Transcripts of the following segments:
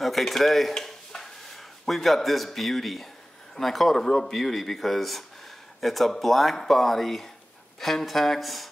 Okay, today we've got this beauty, and I call it a real beauty because it's a black body Pentax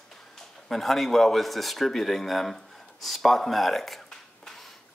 when Honeywell was distributing them, Spotmatic.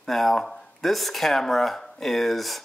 Now, this camera is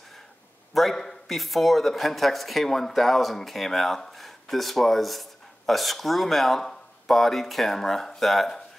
right before the Pentax K1000 came out. This was a screw mount bodied camera that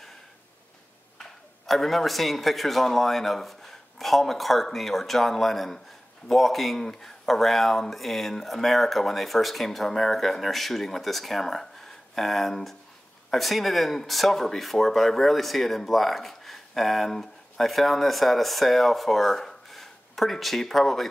I remember seeing pictures online of Paul McCartney or John Lennon walking around in America when they first came to America and they're shooting with this camera. And I've seen it in silver before, but I rarely see it in black. And I found this at a sale for pretty cheap, probably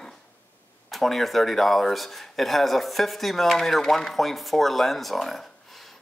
20 or 30 dollars. It has a 50 millimeter 1.4 lens on it.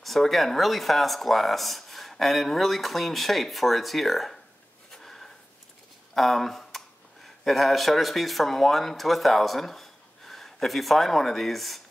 So again, really fast glass and in really clean shape for its year. Um, it has shutter speeds from 1 to 1,000. If you find one of these,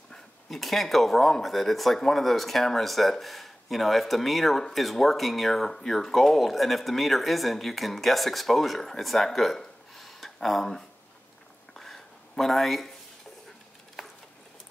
you can't go wrong with it. It's like one of those cameras that, you know, if the meter is working, you're, you're gold, and if the meter isn't, you can guess exposure. It's that good. Um, when I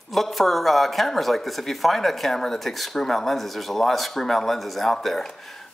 look for uh, cameras like this, if you find a camera that takes screw mount lenses, there's a lot of screw mount lenses out there.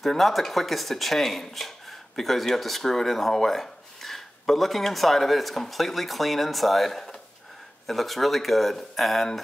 They're not the quickest to change because you have to screw it in the whole way. But looking inside of it, it's completely clean inside. It looks really good. And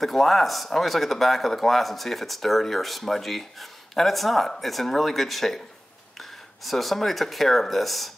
the glass, I always look at the back of the glass and see if it's dirty or smudgy. And it's not. It's in really good shape. So somebody took care of this.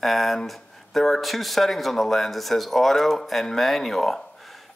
And there are two settings on the lens. It says auto and manual.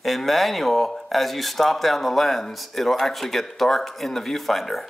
In manual, as you stop down the lens, it'll actually get dark in the viewfinder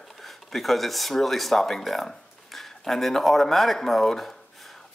because it's really stopping down. And in automatic mode,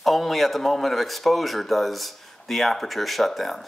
only at the moment of exposure does the aperture shut down.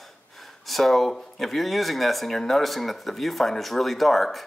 So if you're using this and you're noticing that the viewfinder is really dark,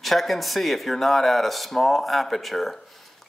check and see if you're not at a small aperture,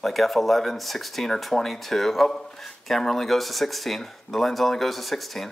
like f11, 16, or 22. Oh, camera only goes to 16. The lens only goes to 16.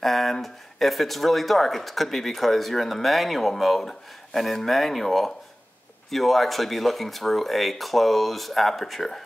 And if it's really dark, it could be because you're in the manual mode, and in manual, you'll actually be looking through a closed aperture.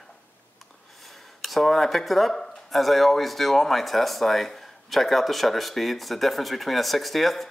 So when I picked it up, as I always do on my tests, I check out the shutter speeds. The difference between a 60th,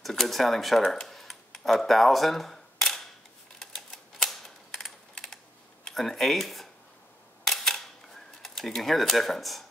it's a good sounding shutter, a thousand, an eighth, so you can hear the difference.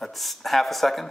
That's half a second.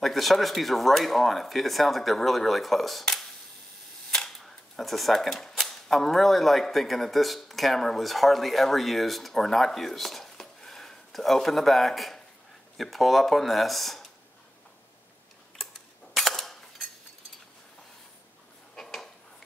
Like the shutter speeds are right on. It sounds like they're really, really close. That's a second. I'm really like thinking that this camera was hardly ever used or not used. To open the back, you pull up on this.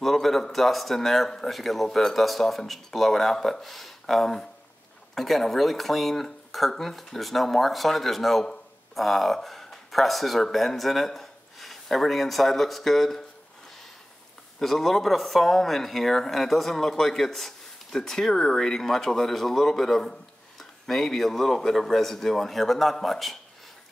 A little bit of dust in there. I should get a little bit of dust off and blow it out. But um, again, a really clean curtain. There's no marks on it. There's no uh, presses or bends in it. Everything inside looks good. There's a little bit of foam in here, and it doesn't look like it's deteriorating much, although there's a little bit of, maybe a little bit of residue on here, but not much.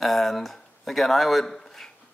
And again, I would,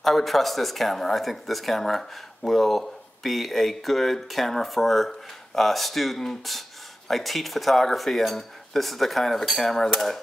I would trust this camera. I think this camera will be a good camera for uh, students. I teach photography, and this is the kind of a camera that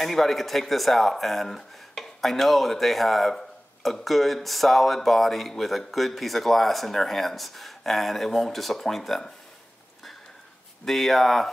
anybody could take this out, and I know that they have a good solid body with a good piece of glass in their hands and it won't disappoint them. The uh,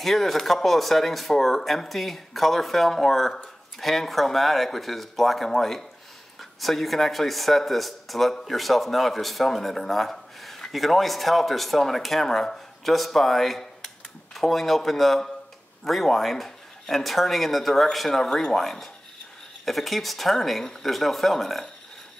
here there's a couple of settings for empty color film or panchromatic which is black and white so you can actually set this to let yourself know if there's film in it or not. You can always tell if there's film in a camera just by pulling open the rewind and turning in the direction of rewind. If it keeps turning, there's no film in it.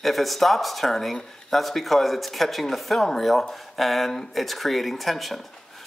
If it stops turning, that's because it's catching the film reel and it's creating tension.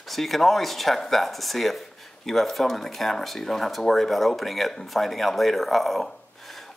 So you can always check that to see if you have film in the camera so you don't have to worry about opening it and finding out later, uh-oh.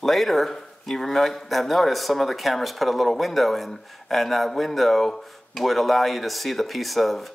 Later, you might have noticed some of the cameras put a little window in and that window would allow you to see the piece of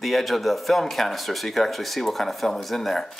the edge of the film canister so you could actually see what kind of film was in there.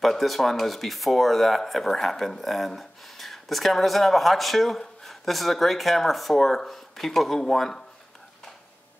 But this one was before that ever happened and this camera doesn't have a hot shoe. This is a great camera for people who want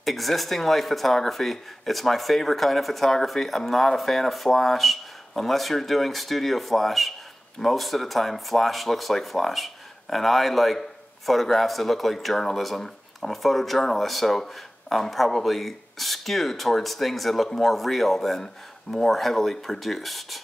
existing life photography. It's my favorite kind of photography. I'm not a fan of flash unless you're doing studio flash, most of the time flash looks like flash. And I like photographs that look like journalism. I'm a photojournalist, so I'm probably skewed towards things that look more real than more heavily produced.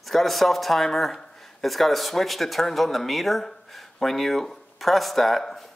It's got a self timer. It's got a switch that turns on the meter. When you press that,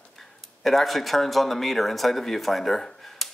it actually turns on the meter inside the viewfinder,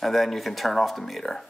and then you can turn off the meter.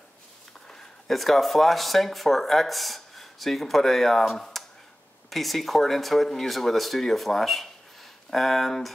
It's got flash sync for X, so you can put a um, PC cord into it and use it with a studio flash. And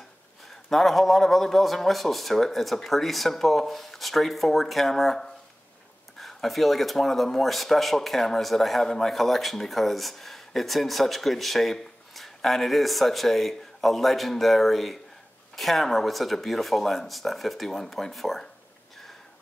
not a whole lot of other bells and whistles to it. It's a pretty simple, straightforward camera. I feel like it's one of the more special cameras that I have in my collection because it's in such good shape and it is such a, a legendary camera with such a beautiful lens, that 51.4.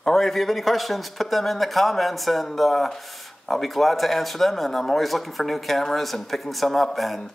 All right, if you have any questions, put them in the comments and uh, I'll be glad to answer them. And I'm always looking for new cameras and picking some up. And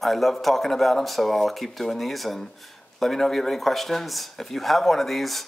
I love talking about them, so I'll keep doing these. And let me know if you have any questions. If you have one of these,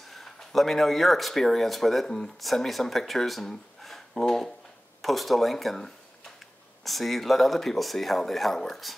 let me know your experience with it and send me some pictures and we'll post a link and see let other people see how they how it works.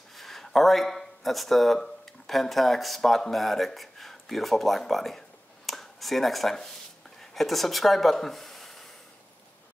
All right, that's the Pentax Spotmatic beautiful black body. See you next time. Hit the subscribe button.